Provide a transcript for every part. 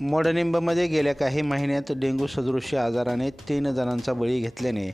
मोडनिंबमध्ये गेल्या काही महिन्यात डेंग्यू सदृश्य आजाराने तीन जणांचा बळी घेतल्याने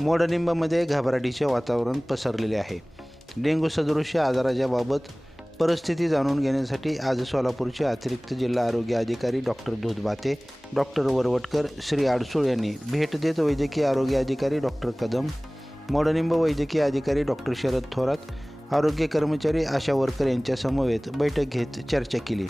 मोडनिंबमध्ये घबराटीचे वातावरण पसरलेले आहे. डेंग्यू सदृश्य आजाराच्या बाबत परिस्थिती जाणून घेण्यासाठी आज सोलापूरचे अतिरिक्त जिल्हा आरोग्य अधिकारी डॉक्टर धुधबाते डॉक्टर वरवटकर श्री आडसूळ यांनी भेट देत वैद्यकीय आरोग्य अधिकारी डॉक्टर कदम मोडनिंब वैद्यकीय अधिकारी डॉक्टर शरद थोरात आरोग्य कर्मचारी आशा वर्कर यांच्या समवेत बैठक घेत चर्चा केली.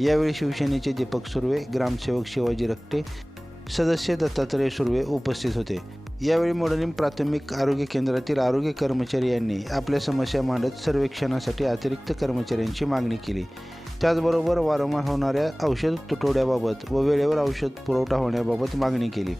यावेळी शिवसेनेचे दीपक सुर्वे ग्रामसेवक शिवाजी रक्ते सदस्य दत्तात्रय सुर्वे उपस्थित होते. यावेळी मोडलिम प्राथमिक आरोग्य केंद्रातील आरोग्य कर्मचारी यांनी आपल्या समस्या मांडत सर्वेक्षणासाठी अतिरिक्त कर्मचाऱ्यांची मागणी केली. त्याचबरोबर वारंवार होणाऱ्या औषध तुटवड्याबाबत व वेळेवर औषध पुरवठा होण्याबाबत मागणी केली.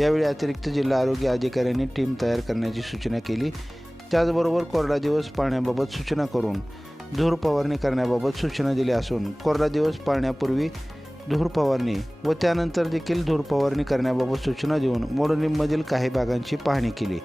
यावेळी अतिरिक्त जिल्हा आरोग्य अधिकाऱ्यांनी टीम तयार करण्याची सूचना केली. त्याचबरोबर कोरडा दिवस पाळण्याबाबत सूचना करून धूर फवारणी करण्याबाबत सूचना दिल्या असून कोरडा दिवस पाळण्यापूर्वी धूर फवारणी व त्यानंतर देखील धूर फवारणी करण्याबाबत सूचना देऊन मोडनिममधील काही भागांची पाहणी केली.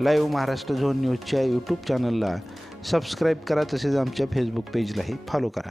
लाईव्ह महाराष्ट्र झोन न्यूजच्या यूट्यूब चॅनलला सबस्क्राईब करा तसेच आमच्या फेसबुक पेजलाही फॉलो करा.